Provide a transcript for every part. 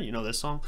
You know this song?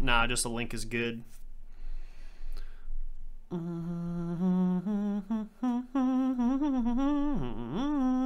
Nah, just the link is good.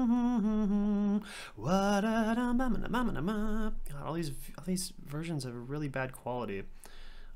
God, all these all these versions have really bad quality.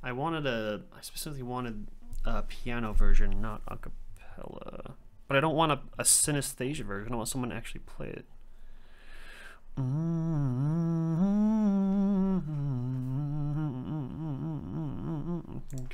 I wanted a I specifically wanted a piano version, not a cappella. But I don't want a, a Synthesia version. I want someone to actually play it.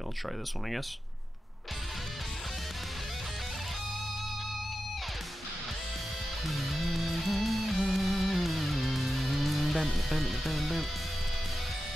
I'll try this one, I guess.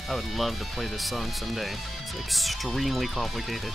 I would love to play this song someday. It's extremely complicated,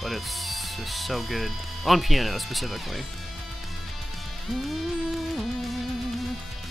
but it's just so good. On piano, specifically.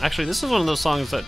Actually, this is one of those songs that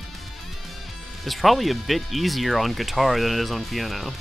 is probably a bit easier on guitar than it is on piano.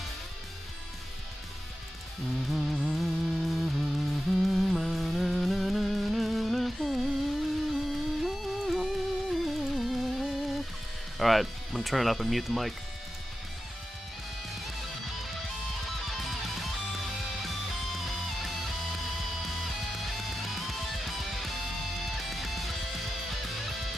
Alright, I'm gonna turn it up and mute the mic.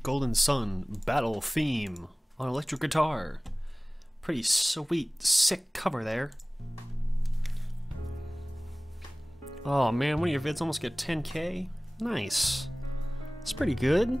Golden Sun Battle Theme on electric guitar. Pretty sweet, sick cover there. Oh man, one of your vids almost get 10k? Nice. It's pretty good.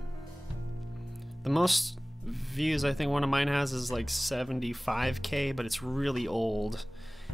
The most views I think one of mine has is like 75k, but it's really old.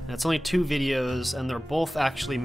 And it's only two videos, and they're both actually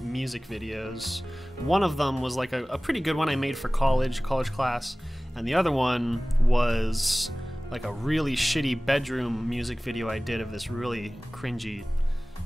music videos. One of them was like a, a pretty good one I made for college, college class, and the other one was like a really shitty bedroom music video I did of this really cringy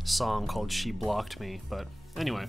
song called She Blocked Me. But anyway,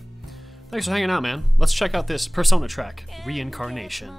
thanks for hanging out, man. Let's check out this Persona track, Reincarnation.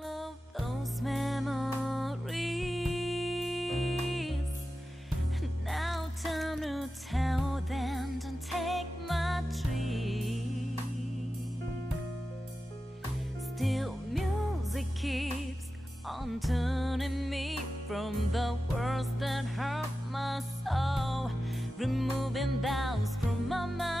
On turning me from the words that hurt my soul, removing doubts from my mind.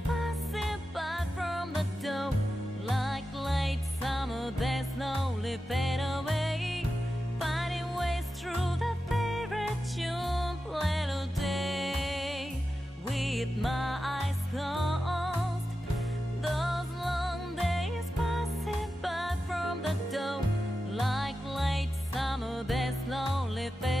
Slowly fade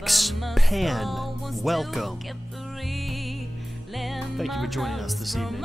me. X Pan, welcome. Thank you for joining us this evening.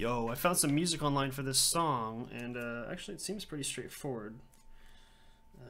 Yo, I found some music online for this song, and uh, actually it seems pretty straightforward.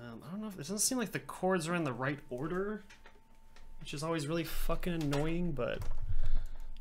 Um, I don't know if it doesn't seem like the chords are in the right order, which is always really fucking annoying. But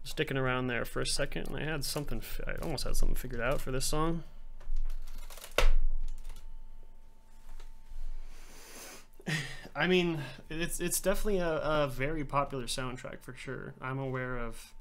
sticking around there for a second, and I had something, I almost had something figured out for this song. I mean, it's it's definitely a, a very popular soundtrack for sure. I'm aware of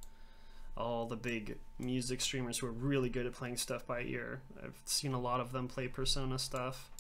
all the big music streamers who are really good at playing stuff by ear. I've seen a lot of them play Persona stuff.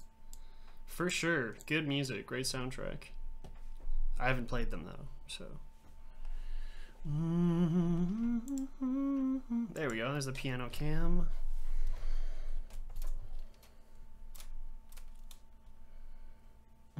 For sure, good music, great soundtrack. I haven't played them though, so. Mm-hmm. There we go. There's the piano cam.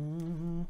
Mm-hmm.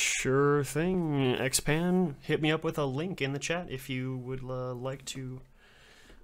Sure thing, Xpan. Hit me up with a link in the chat if you would uh, like to,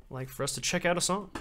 like for us to check out a song.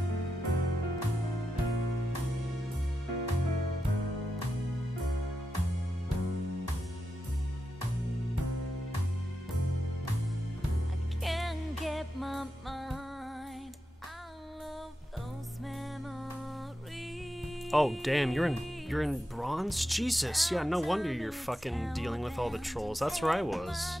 Damn, you're in you're in bronze? Jesus, yeah, no wonder you're fucking dealing with all the trolls. That's where I was.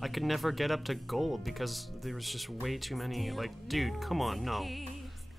I could never get up to gold because there was just way too many like dude, come on, no.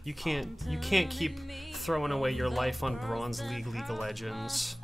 You can't you can't keep throwing away your life on bronze league League of Legends.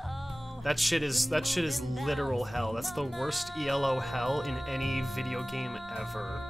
That shit is that shit is literal hell. That's the worst ELO hell in any video game ever.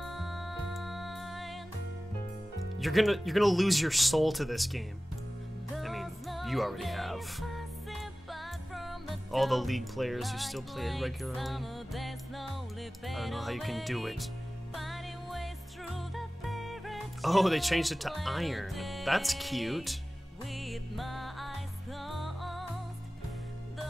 You're gonna you're gonna lose your soul to this game. You already have. All the league players who still play it regularly. I don't know how you can do it. Oh, they changed it to iron. That's cute.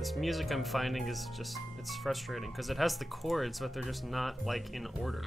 This music I'm finding is just it's frustrating because it has the chords, but they're just not like in order.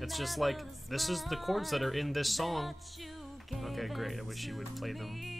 It's just like this is the chords that are in this song. Okay, great. I wish you would play them.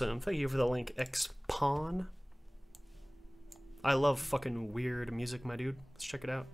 Awesome. Thank you for the link, Xpawn. I love fucking weird music, my dude. Let's check it out.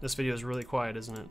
This video is really quiet, isn't it?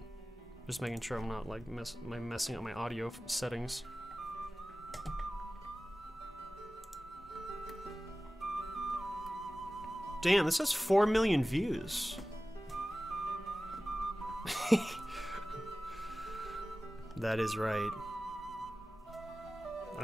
Just making sure I'm not like mess my messing up my audio settings. Damn, this has 4 million views. that is right.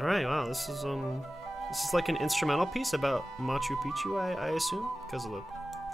All right, wow, this is um, this is like an instrumental piece about Machu Picchu, I, I assume, because of the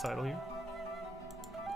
title here.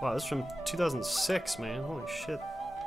Wow, this is from 2006, man. Holy shit,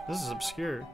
this is obscure.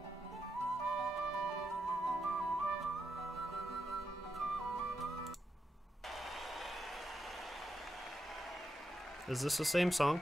Is this the same song?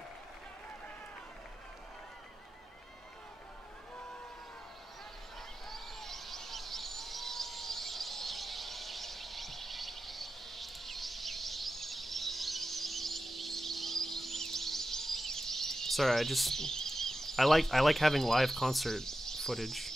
Sorry, I just I like I like having live concert footage.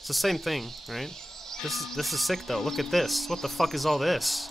It's the same thing, right? This is this is sick though. Look at this. What the fuck is all this?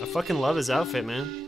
I fucking love his outfit, man.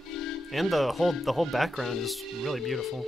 And the whole the whole background is really beautiful.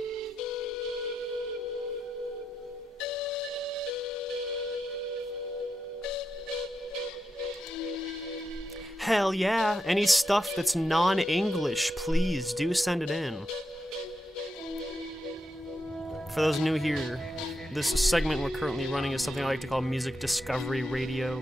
Hell yeah! Any stuff that's non-English, please do send it in. For those new here, this segment we're currently running is something I like to call Music Discovery Radio,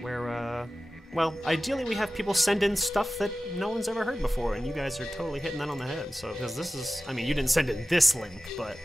where, uh, well, ideally we have people send in stuff that no one's ever heard before, and you guys are totally hitting that on the head. So, because this is, I mean, you didn't send in this link, but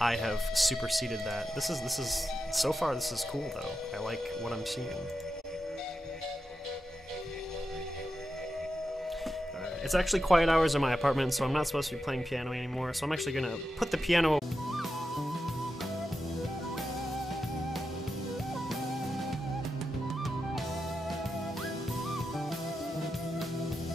I have superseded that. This is, this is, so far this is cool though. I like what I'm seeing. It's actually quiet hours in my apartment, so I'm not supposed to be playing piano anymore. So I'm actually gonna put the piano.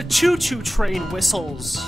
To choo choo train whistles.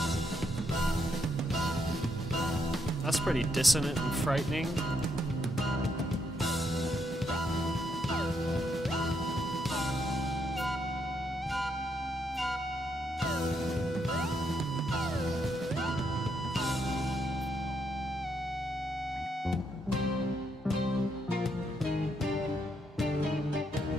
That's pretty dissonant and frightening.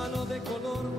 Mano de color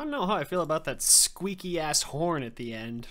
I don't know how I feel about that squeaky ass horn at the end.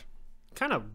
Kind of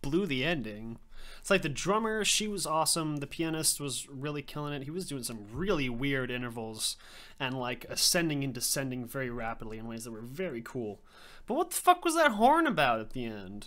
blew the ending. It's like the drummer, she was awesome. The pianist was really killing it. He was doing some really weird intervals and like ascending and descending very rapidly in ways that were very cool. But what the fuck was that horn about at the end?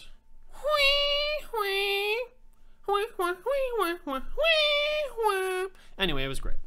Anyway, it was great.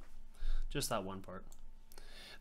Just that one part.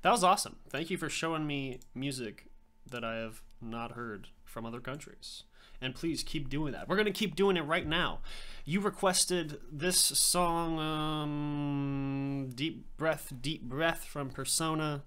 That was awesome. Thank you for showing me music that I have not heard from other countries. And please keep doing that. We're going to keep doing it right now. You requested this song, um, Deep Breath, Deep Breath from Persona.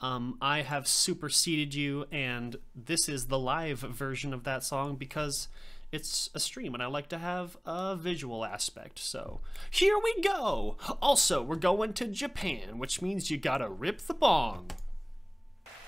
Um, I have superseded you, and this is the live version of that song because it's a stream and I like to have a visual aspect. So here we go. Also, we're going to Japan, which means you gotta rip the bong.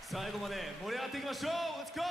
最後まで盛り上がっていきましょう Let's go!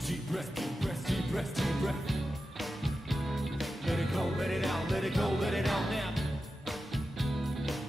Deep breath, deep breath, deep breath, deep breath Let it go, let it out, let it go, let it out now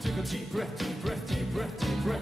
Take a deep breath, deep breath, deep breath, deep breath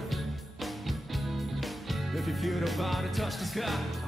If you feel the body touch the sky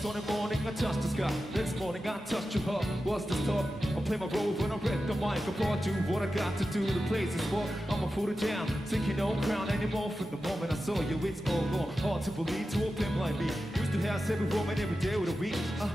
Sunny morning, I touched the sky. Next morning, I touched your heart. What's the start? I play my role when I read the mic microphone. Do what I got to do. The place is full. I'ma put it down. Thinking no crown anymore. From the moment I saw you, it's all gone. Hard to believe to a pimp like me. Used to have every woman every day of the week. Uh,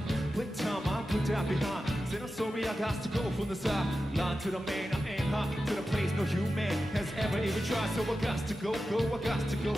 time I put that behind. Said I'm sorry, I got to go from the side. Line to the main, I hot. To the place no human has ever even tried. So I got to go, go, I got to go.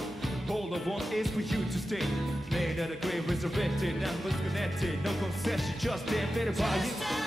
All I want is for you to stay. Made of the grave, resurrected, was connected. No concession, just embedded by you.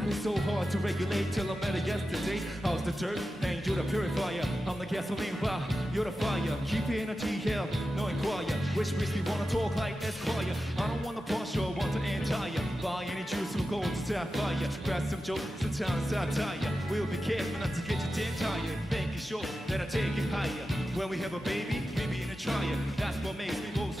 To regulate till I met her yesterday. I was the dirt and you're the purifier. I'm the gasoline bar, you're the fire. Keep energy hell, no inquire. Which makes wanna talk like Esquire. I don't wanna punch or want to entire. Buy any juice from gold to sapphire. Grab some jokes, sometimes satire. We'll be careful not to get you damn tired. Making sure that I take it higher. When we have a baby, maybe in a trial. That's what makes me most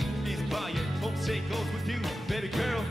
inspired. Hope say goes with you, baby girl.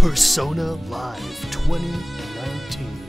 Persona Live 2019.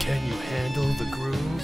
Can you handle the groove?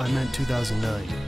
I meant 2009.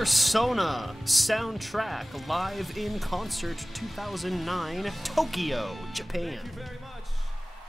Persona soundtrack live in concert 2009 Tokyo, Japan. very much.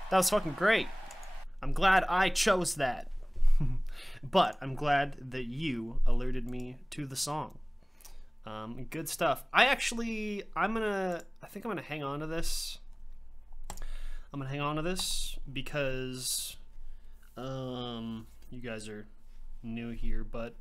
That was fucking great. I'm glad I chose that. but I'm glad that you alerted me to the song. Um, good stuff. I actually, I'm gonna, I think I'm gonna hang on to this. I'm gonna hang on to this because, um, you guys are new here, but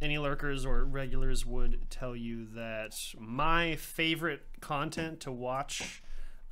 any lurkers or regulars would tell you that my favorite content to watch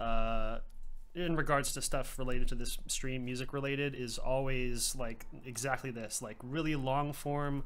uh, in regards to stuff related to this stream music related is always like exactly this like really long form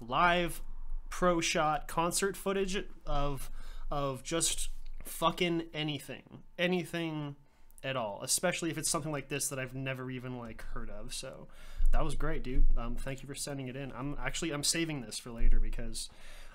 live pro shot concert footage of of just fucking anything anything at all especially if it's something like this that i've never even like heard of so that was great dude. Um, thank you for sending it in. I'm actually i'm saving this for later because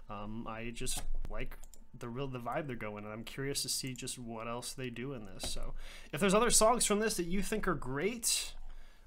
um, i just like the real the vibe they're going and i'm curious to see just what else they do in this. So if there's other songs from this that you think are great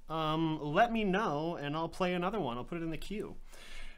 um, let me know and i'll play another one. I'll put it in the queue.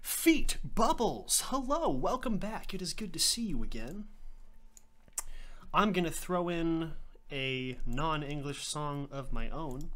Feet bubbles. Hello. Welcome back. It is good to see you again. I'm gonna throw in a non-english song of my own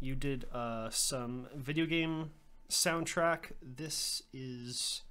you did uh, some video game soundtrack this is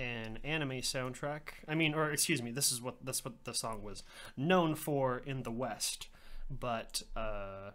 an anime soundtrack. I mean, or excuse me, this is what that's what the song was known for in the West, but uh,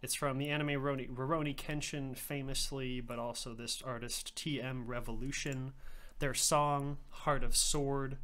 it's from the anime Roni, Rurouni Kenshin, famously, but also this artist TM Revolution. Their song "Heart of Sword."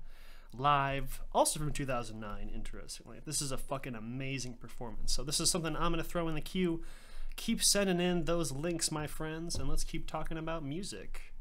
Live, also from 2009, interestingly. This is a fucking amazing performance. So, this is something I'm going to throw in the queue. Keep sending in those links, my friends, and let's keep talking about music.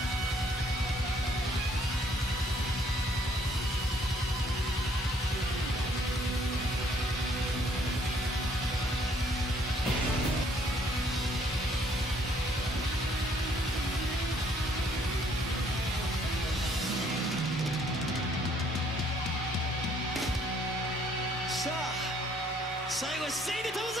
さあ最後は姿勢で飛ぶぞ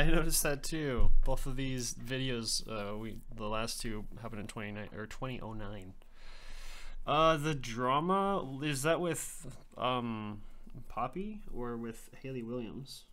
I noticed that too. Both of these videos, uh, we the last two happened in twenty nine or twenty oh nine. Uh, the drama is that with um, Poppy or with Hayley Williams?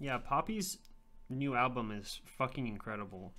Yeah, Poppy's new album is fucking incredible.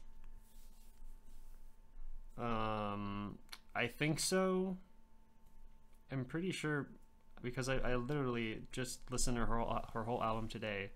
Um, I think so. I'm pretty sure because I, I literally just listened to her whole, her whole album today.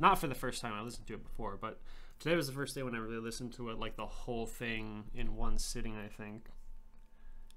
Not for the first time, I listened to it before, but today was the first day when I really listened to it, like the whole thing in one sitting, I think.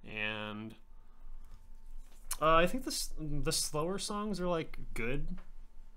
And uh, I think the the slower songs are like good.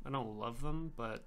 I don't love them, but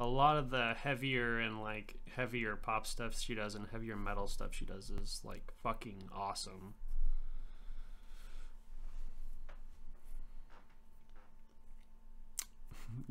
a lot of the heavier and like heavier pop stuff she does and heavier metal stuff she does is like fucking awesome.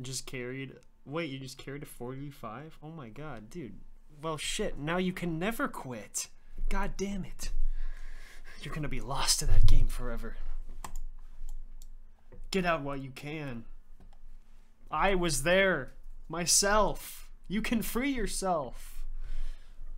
Just carried wait you just carried a 45 oh my god dude. Well shit now you can never quit. God damn it. You're gonna be lost to that game forever. Get out while you can. I was there myself. You can free yourself.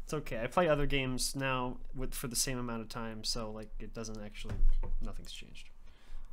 It's okay i play other games now with for the same amount of time so like it doesn't actually nothing's changed.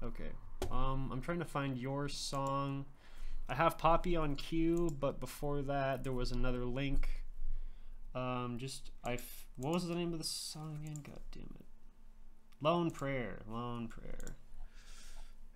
Okay um i'm trying to find your song I have Poppy on queue, but before that there was another link. Um, just I. what was the name of the song again? God damn it. Lone Prayer. Lone Prayer.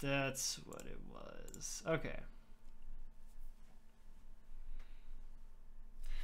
That's what it was. Okay.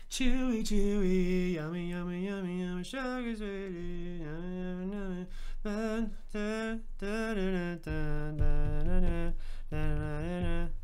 Chewy, chewy, yummy, yummy, yummy, yummy, sugar sweetie, yummy, yummy, yummy, Da, da, da, da, da, da, da, da, da, da, da, da.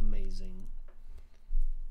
Amazing.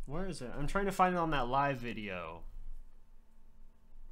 Where is it? I'm trying to find it on that live video.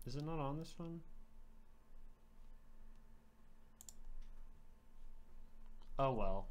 Is it not on this one? Oh well.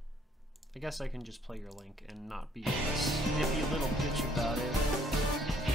I guess I can just play your link and not be a snippy little bitch about it.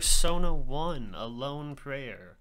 Persona 1, A Lone Prayer.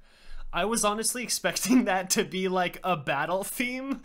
I was honestly expecting that to be like a battle theme.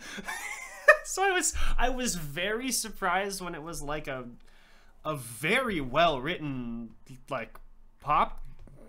so I was I was very surprised when it was like a a very well written like pop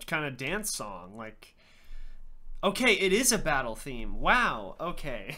kind of dance song like Okay, it is a battle theme. Wow. Okay.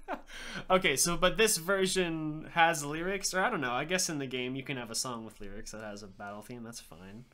okay, so but this version has lyrics or I don't know. I guess in the game you can have a song with lyrics that has a battle theme. That's fine.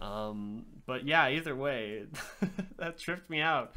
Um, but yeah, either way, that tripped me out.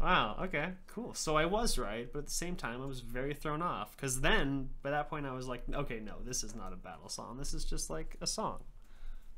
Wow, okay, cool. So I was right, but at the same time, I was very thrown off. Because then, by that point, I was like, okay, no, this is not a battle song. This is just like a song.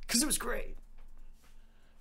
Because it was great.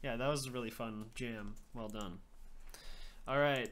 Yeah, that was a really fun jam. Well done. All right.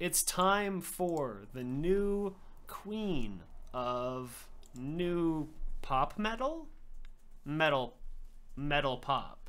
It's time for the new queen of new pop metal? metal metal pop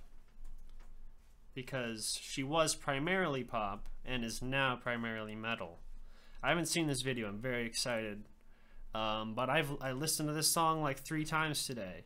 because she was primarily pop and is now primarily metal. I haven't seen this video. I'm very excited. Um, but I've I listened to this song like three times today.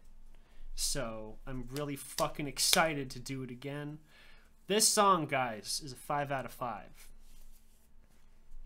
So I'm really fucking excited to do it again. This song, guys, is a 5 out of 5.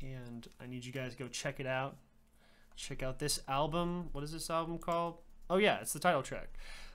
And I need you guys to go check it out. Check out this album. What is this album called? Oh, yeah, it's the title track.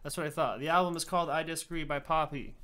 That's what I thought. The album is called I Disagree by Poppy.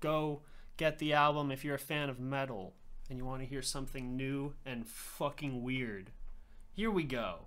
Go get the album if you're a fan of metal and you want to hear something new and fucking weird. Here we go.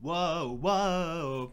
Whoa, whoa.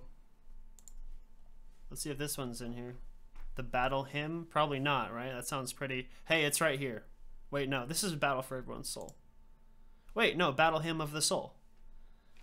Let's see if this one's in here. The Battle Hymn? Probably not, right? That sounds pretty. Hey, it's right here. Wait, no, this is Battle for Everyone's Soul. Wait, no, Battle Hymn of the Soul.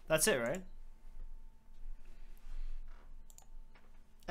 That's it, right?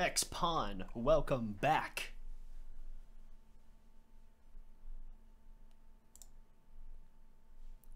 Xpon, welcome back.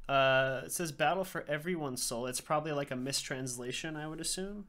Uh, it says Battle for Everyone's Soul. It's probably like a mistranslation, I would assume.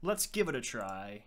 Let's give it a try.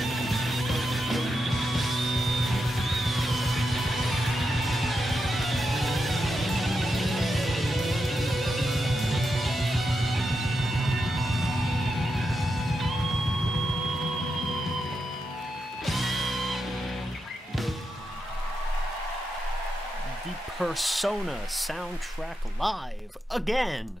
Persona soundtrack live again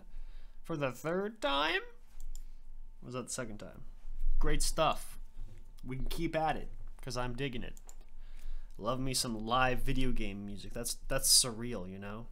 for the third time. Was that the second time? Great stuff. We can keep at it because I'm digging it. Love me some live video game music. That's that's surreal, you know.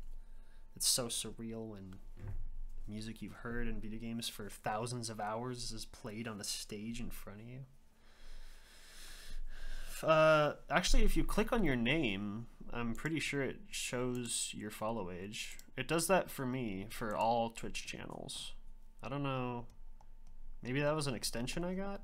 It's so surreal when music you've heard in video games for thousands of hours is played on a stage in front of you. Uh, actually, if you click on your name, I'm pretty sure it shows your follow age. It does that for me for all Twitch channels. I don't know. Maybe that was an extension I got.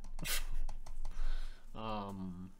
um,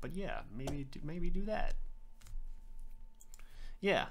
but yeah, maybe maybe do that. Yeah.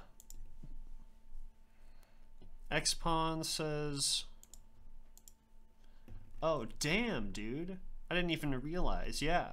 Xpon says, "Oh damn, dude! I didn't even realize." Yeah,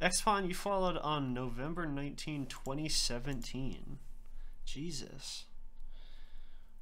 Xpon, you followed on November 19, 2017. Jesus.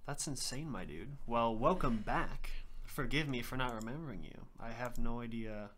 That's insane, my dude. Well, welcome back. Forgive me for not remembering you. I have no idea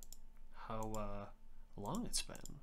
how uh, long it's been.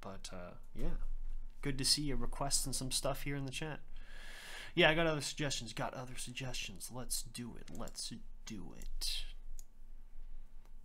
But uh, yeah, good to see you requesting some stuff here in the chat. Yeah, I got other suggestions. Got other suggestions. Let's do it. Let's do it.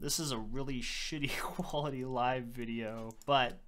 This is a really shitty quality live video, but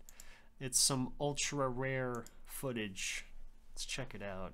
it's some ultra rare footage. Let's check it out.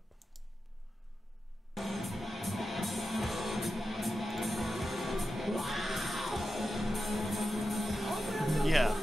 Yeah.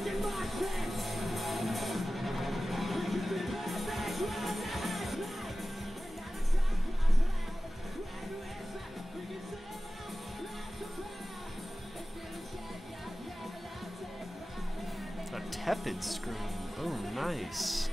Scream. Oh, nice.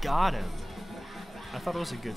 Got him. I thought it was a good.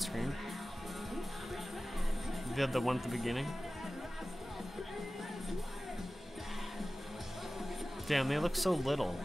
You had the one at the beginning. Damn, they look so little.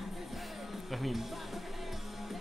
I mean,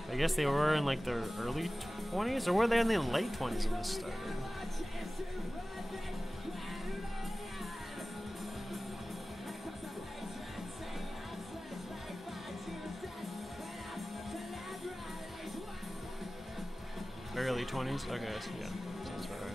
I guess they were in like their early 20s, or were they in the late 20s when this started? Early 20s? Okay, so yeah. Sounds about right.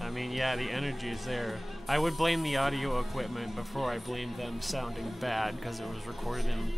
I mean, yeah, the energy is there. I would blame the audio equipment before I blamed them sounding bad because it was recorded in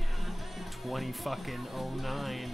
20 fucking 09.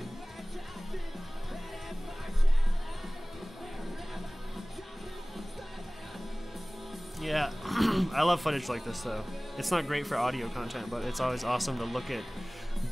Yeah, I love footage like this though. It's not great for audio content, but it's always awesome to look at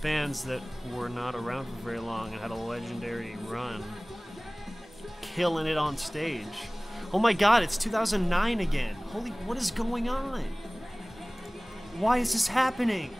bands that were not around for very long and had a legendary run killing it on stage. Oh my god, it's 2009 again. Holy, what is going on? Why is this happening?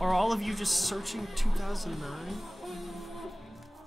Are all of you just searching 2009?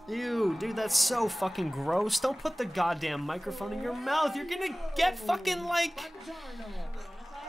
Ew, dude, that's so fucking gross. Don't put the goddamn microphone in your mouth. You're gonna get fucking like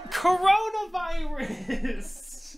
coronavirus.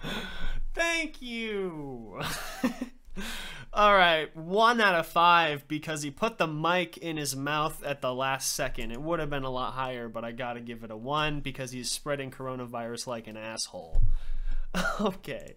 Thank you. All right, one out of five because he put the mic in his mouth at the last second. It would have been a lot higher, but I gotta give it a one because he's spreading coronavirus like an asshole. okay,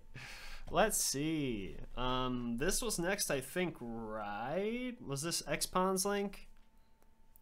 let's see. Um, this was next, I think, right? Was this Xpon's link,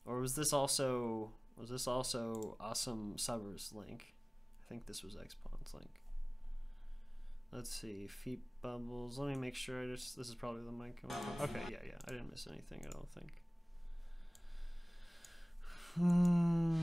or was this also was this also Awesome Subbers link? I think this was Xpon's link. Let's see, feet bubbles. Let me make sure I just. This is probably the mic. Okay, yeah, yeah. I didn't miss anything. I don't think. Hmm.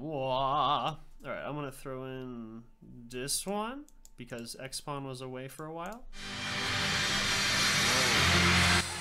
Wah. All right, I'm gonna throw in this one because Xpon was away for a while. Oh,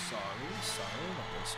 sorry, sorry. That was.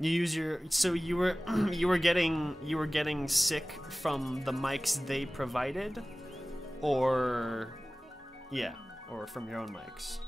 You use your so you were you were getting you were getting sick from the mics they provided, or yeah, or from your own mics.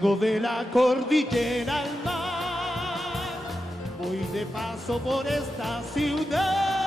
Vengo de la cordillera al mar, voy de paso por esta ciudad,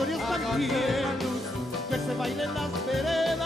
La luz. Que se bailen las veredas.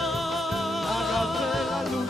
Hágase la luz.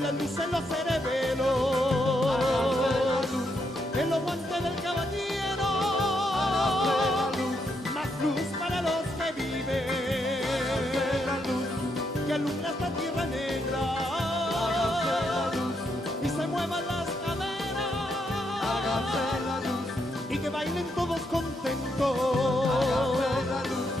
La luz en los cerebelos. Hágase la luz. En los guantes del caballero.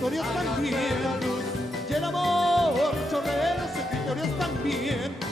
victorias también. Y el amor chorrea sus victorias también.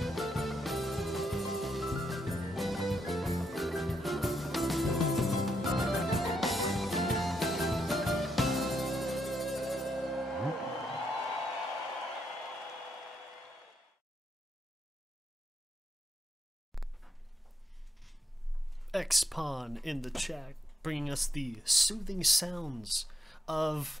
Xpon in the chat, bringing us the soothing sounds of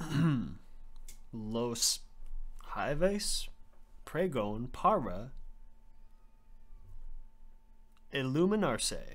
Los Jaivas, Pregon, Para, Iluminarse.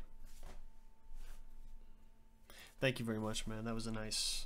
Thank you very much, man. That was a nice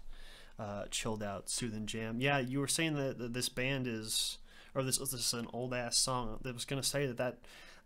uh, chilled out, soothing jam. Yeah, you were saying that, that this band is, or this, this is an old ass song. I was gonna say that that,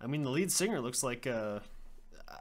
I mean, the lead singer looks like. Uh,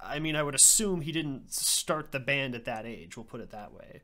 I mean, I would assume he didn't start the band at that age. We'll put it that way.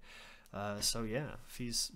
Uh, so yeah, if he's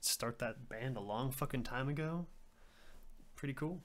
start that band a long fucking time ago, pretty cool.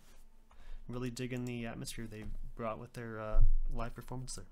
Really digging the atmosphere they brought with their uh, live performance there.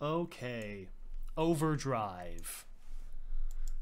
Okay, Overdrive.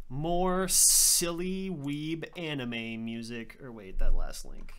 More silly weeb anime music. Or wait, that last link.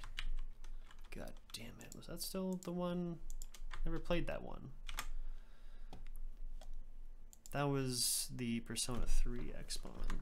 God damn it. Was that still the one? Never played that one. That was the Persona 3 Xpon.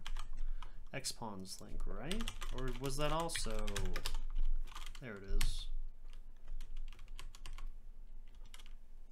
Xpon's link, right? Or was that also... There it is.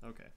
Okay.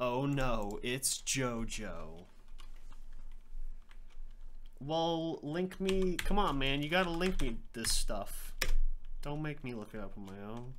Oh no, it's JoJo. Well, link me. Come on, man. You gotta link me this stuff. Don't make me look it up on my own.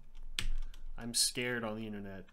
I'm scared on the internet.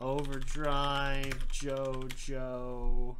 Overdrive, JoJo.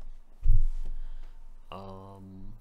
Um.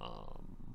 Um.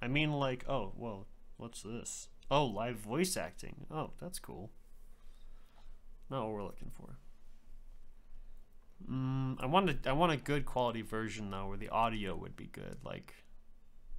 I mean, like, oh, well, what's this? Oh, live voice acting. Oh, that's cool. Not what we're looking for. Mm, I want a, I want a good quality version though, where the audio would be good, like,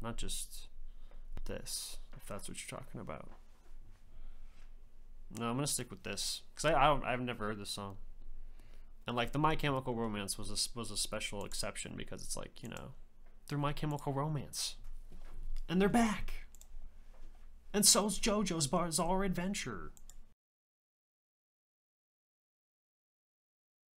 not just this, if that's what you're talking about. No, I'm gonna stick with this because I, I I've never heard this song, and like the My Chemical Romance was a, was a special exception because it's like you know, they're My Chemical Romance, and they're back, and so's JoJo's Bizarre Adventure.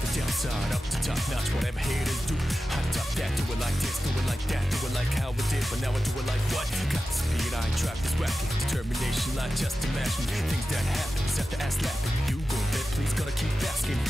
The downside up to top notch. Whatever haters do. Hot top that. Do it like this. Do it like that. Do it like how it did. But now I do it like what? Got speed. I ain't trapped this racket. Determination. Like just imagine things that happen. Set the ass laughing. You go bet. Please gotta keep asking.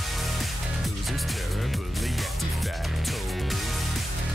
Losers terribly acting facto.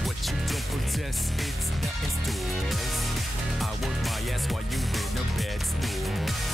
What you don't possess, it's not in stores. I work my ass while you in a bad store.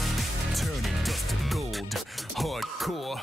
Turning dust to gold, hardcore.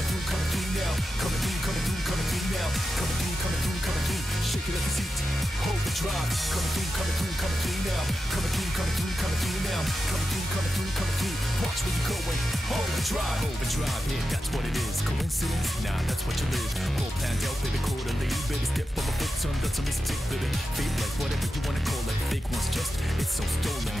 Through, coming through, now. Coming through, coming through, coming through now. Coming through, coming through, coming through. Shake it like it's heat. Hold the drive. Coming through, coming through, coming through now. Coming through, coming through, coming through now. Coming through, coming through, coming through. Watch where you're going. Hold the drive. Hold the drive, yeah, that's what it is. Coincidence? Nah, that's what you live. Whole planned out, baby, quarterly. Baby, step on my foot, son, that's a mistake, baby. Feel like whatever you wanna call it. Fake one's just, it's so stolen.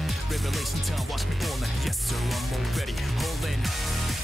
Revelation time, watch me all night. Yes, sir, I'm already all in.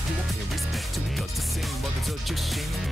You will pay respect to does the same, others are just shame.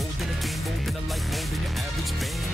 More than a game, more than a life, more than your average fame.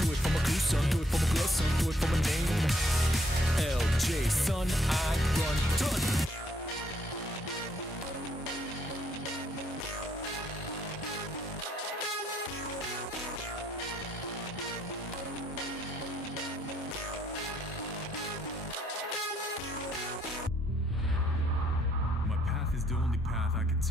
Do it for my crew, son, do it for my girl, son, do it for my name. LJ, son, I run done.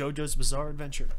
JoJo's Bizarre Adventure.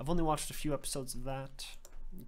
I've only watched a few episodes of that.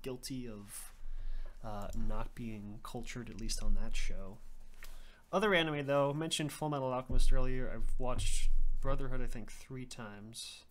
Guilty of uh, not being cultured, at least on that show. Other anime, though, mentioned Full Metal Alchemist earlier. I've watched Brotherhood, I think, three times.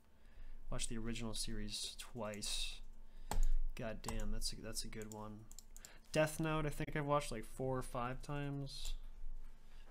Watched the original series twice. God damn, that's a, that's a good one. Death Note, I think I've watched like four or five times.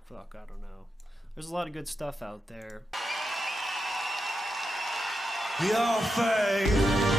Fuck, I don't know. There's a lot of good stuff out there. Your face.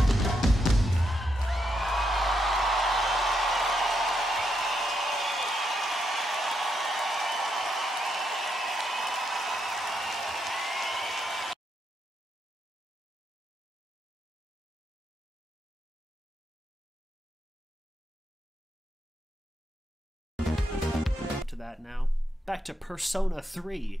That now. Back to Persona 3.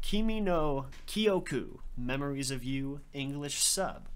Kimi no Kioku, Memories of You, English sub.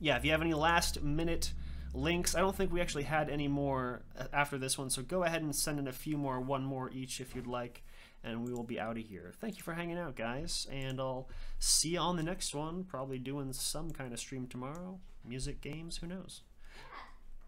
Yeah, if you have any last minute links, I don't think we actually had any more uh, after this one, so go ahead and send in a few more, one more each if you'd like, and we will be out of here. Thank you for hanging out, guys, and I'll see you on the next one. Probably doing some kind of stream tomorrow. Music, games, who knows?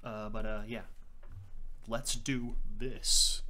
Uh, but uh, yeah, let's do this.「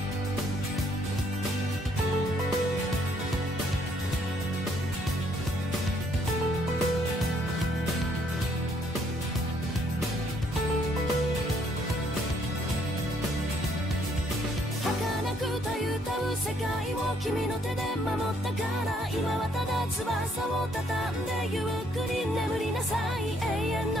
君の手で守ったから今はただ翼を畳んでゆっくり眠りなさい。永遠の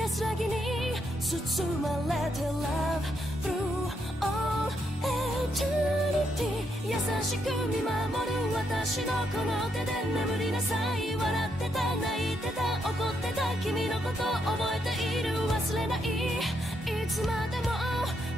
安らぎに包まれて Love through all eternity 優しく見守る私のこの手で眠りなさい。笑ってた泣いてた怒ってた君のこと覚えている忘れない。いつまでも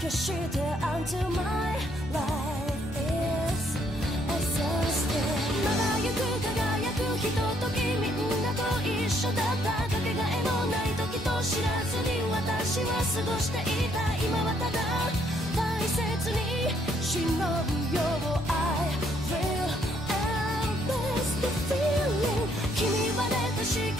決して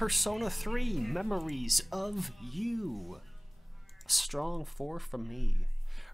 Persona 3 Memories of You. A strong 4 from me.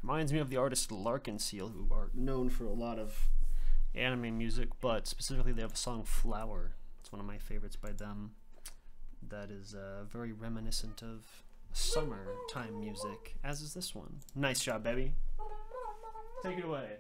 Reminds me of the artist L'Arc-en-Ciel, who are known for a lot of anime music, but specifically they have a song Flower. It's one of my favorites by them. That is uh, very reminiscent of summertime music, as is this one. Nice job, baby. Take it away.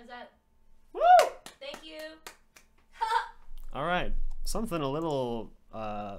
Is that you. All right, something a little uh,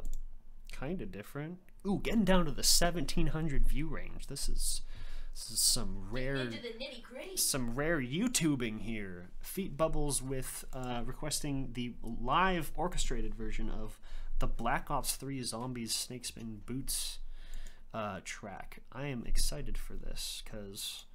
kind of different. Ooh, getting down to the 1700 view range. This is this is some rare some rare YouTubing here. Feet Bubbles with uh, requesting the live orchestrated version of the Black Ops 3 Zombies Snakeskin Boots uh, track. I am excited for this because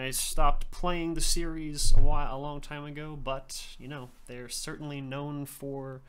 I stopped playing the series a while, a long time ago, but you know they're certainly known for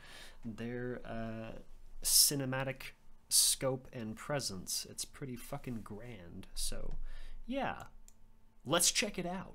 their uh, cinematic scope and presence. It's pretty fucking grand. So, yeah, let's check it out.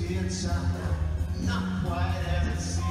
Inside not quite as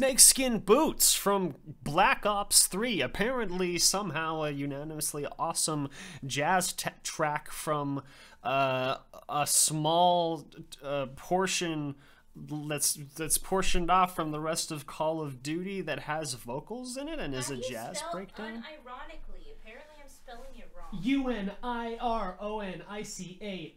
Snakeskin Boots from Black Ops 3. Apparently, somehow, a unanimously awesome jazz t- track from uh, a small uh, portion that's that's portioned off from the rest of Call of Duty that has vocals in it and is How a jazz breakdown. Unironically, apparently I'm spelling it wrong. U N I R O N I C A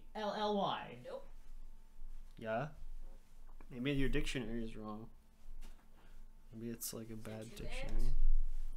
L L Y. Nope. Yeah. Maybe your dictionary is wrong. Maybe it's like a bad dictionary.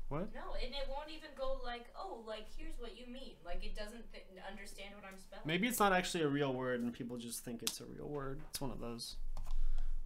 What? No, and it won't even go like, oh, like here's what you mean. Like it doesn't th- understand what I'm spelling. Maybe it's not actually a real word and people just think it's a real word. It's one of those.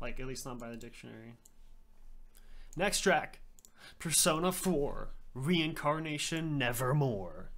Like, at least not by the dictionary. Next track Persona 4 Reincarnation Nevermore.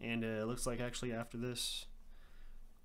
And uh, it looks like actually after this,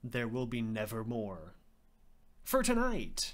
there will be Nevermore. For tonight.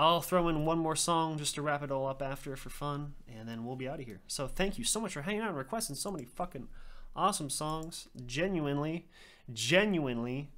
I'll throw in one more song just to wrap it all up after for fun, and then we'll be out of here. So thank you so much for hanging out and requesting so many fucking awesome songs. Genuinely, genuinely,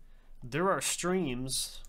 there are streams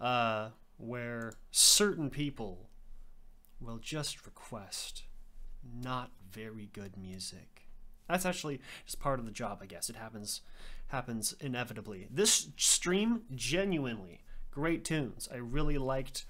uh, where certain people will just request not very good music. That's actually just part of the job, I guess. It happens happens inevitably. This stream genuinely great tunes. I really liked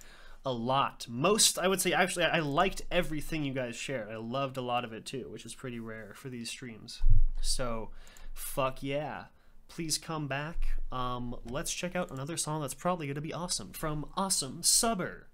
a lot. Most, I would say, actually, I liked everything you guys shared. I loved a lot of it too, which is pretty rare for these streams. So, fuck yeah. Please come back. Um, let's check out another song that's probably going to be awesome from Awesome Subber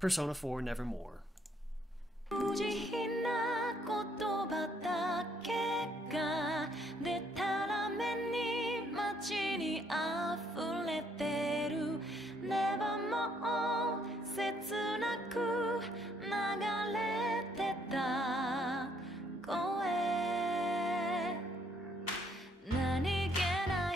Persona 4 Nevermore.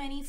Many,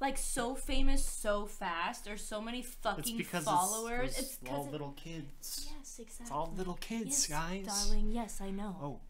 like so famous so fast, or so many It's fucking because followers. it's, It's it's all little kids. yes, exactly. It's all little kids, yes, guys. darling. Yes, I know. Oh,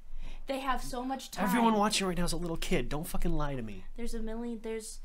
They have so much time. everyone watching right now is a little kid. Don't fucking lie to me. There's a million. There's,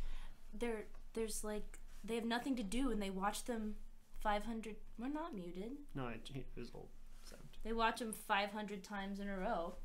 there. There's like they have nothing to do, and they watch them. 500. We're not muted. No, I, he was old. So. They watch them 500 times in a row.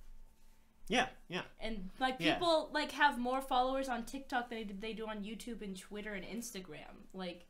Yeah, yeah. And like Yeah. people like have more followers on TikTok than they do- they do on YouTube and Twitter and Instagram. Like,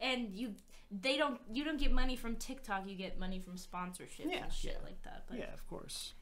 and you they don't you don't get money from TikTok. You get money from sponsorship Yeah, and shit yeah. like that. But Yeah, of course.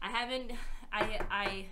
I haven't I I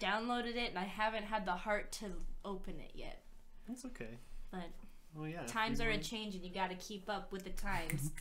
downloaded it and I haven't had the heart to open it yet. It's okay. But Oh yeah. times are a want- changing. You got to keep up with the times.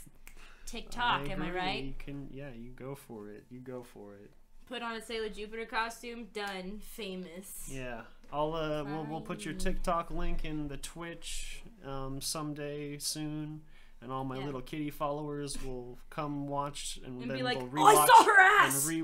TikTok, am I right? You can. Yeah, you go for it. You go for it. Put on a Sailor Jupiter costume. Done. Famous. Yeah. I'll uh we'll, we'll put your TikTok link in the Twitch um someday soon. And all my Yeah. little kitty followers will come watch and, And then be like, we'll "Oh, I saw her ass! re-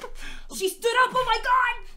She stood up. Oh my god!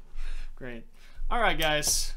Great. All right, guys.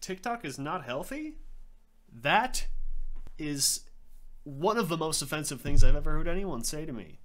TikTok is not healthy. That is one of the most offensive things I've ever heard anyone say to me.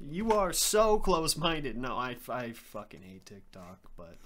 You are so close-minded. No, I, I fucking hate TikTok, but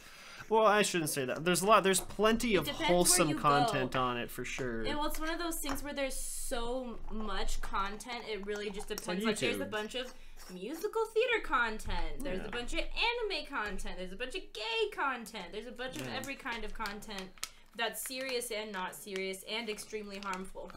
well, I shouldn't say that. There's a lot. There's plenty of wholesome you go. content on it for sure. And well, it's one of those things where there's so much content. It really just depends. Like, there's a bunch of musical theater content. There's Yeah. a bunch of anime content. There's a bunch of gay content. There's a bunch of every kind of content that's serious and not serious and extremely harmful.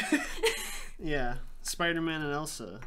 yeah, Spider-Man and Elsa.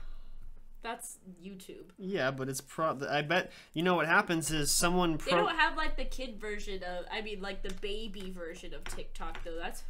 That's YouTube. Yeah, but it's pro. I bet you know what happens is someone They don't have like the kid version of. I mean, like the baby version of TikTok though. That's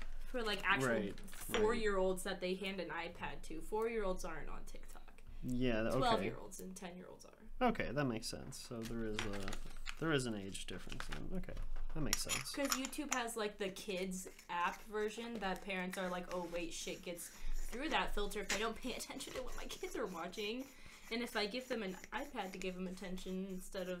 for like actual Right, four-year-olds that they hand an iPad to. Four-year-olds aren't on TikTok. yeah, okay. Twelve-year-olds and ten-year-olds are. Okay, that makes sense. So there is a there is an age difference. Then. Okay, that makes sense. Because YouTube has like the kids app version that parents are like, oh wait, shit gets through that filter if I don't pay attention to what my kids are watching, and if I give them an iPad to give them attention instead of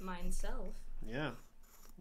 myself. Yeah.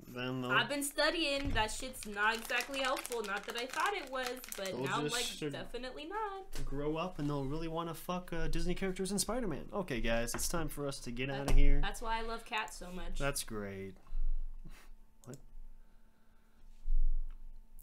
Then they'll, I've been studying. That shit's not exactly helpful. Not that I thought it was, but They'll now I'm like definitely not. grow up and they'll really want to fuck uh, Disney characters and Spider-Man. Okay, guys, it's time for us to get out of here. That's why I love cats so much. That's great.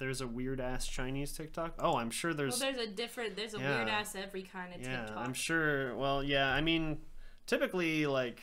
There's a weird ass Chinese TikTok. Oh, I'm sure there's. well, there's. a different. There's a Yeah. weird ass every kind of yeah, TikTok. I'm sure. Well, yeah. I mean, typically, like,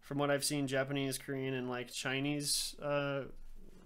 from what I've seen, Japanese, Korean, and like Chinese uh,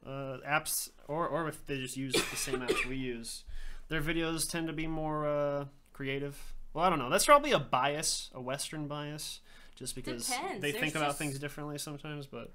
uh, apps, or or if they just use the same apps we use, their videos tend to be more uh, creative. Well, I don't know. That's probably a bias, a Western bias, just because Depends. they There's think about just- things differently sometimes. But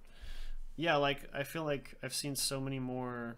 yeah, like I feel like I've seen so many more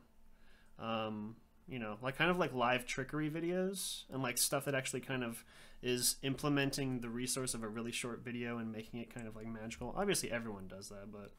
um, you know, like kind of like live trickery videos and like stuff that actually kind of is implementing the resource of a really short video and making it kind of like magical. Obviously, everyone does that, but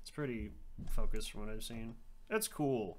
it's pretty focused from what I've seen. It's cool.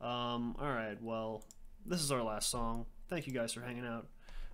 Um, all right, well, this is our last song. Thank you guys for hanging out,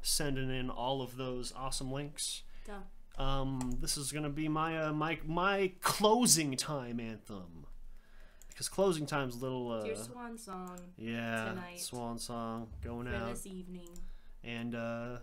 sending in all of those awesome links. Duh. Um, this is gonna be my uh, my my closing time anthem because closing time's a little uh, your swan song yeah, tonight. swan song going out, this evening. and uh,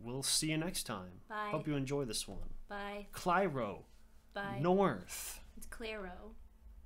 we'll see you next time. Bye. Hope you enjoy this one. Bye. Clyro, Bye. North. It's Clairo.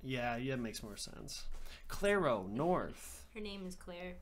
Yeah, yeah, it makes more sense. Clairo, North. Her name is Claire.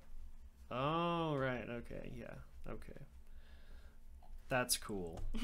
Oh, right. Okay. Yeah. Okay. That's cool.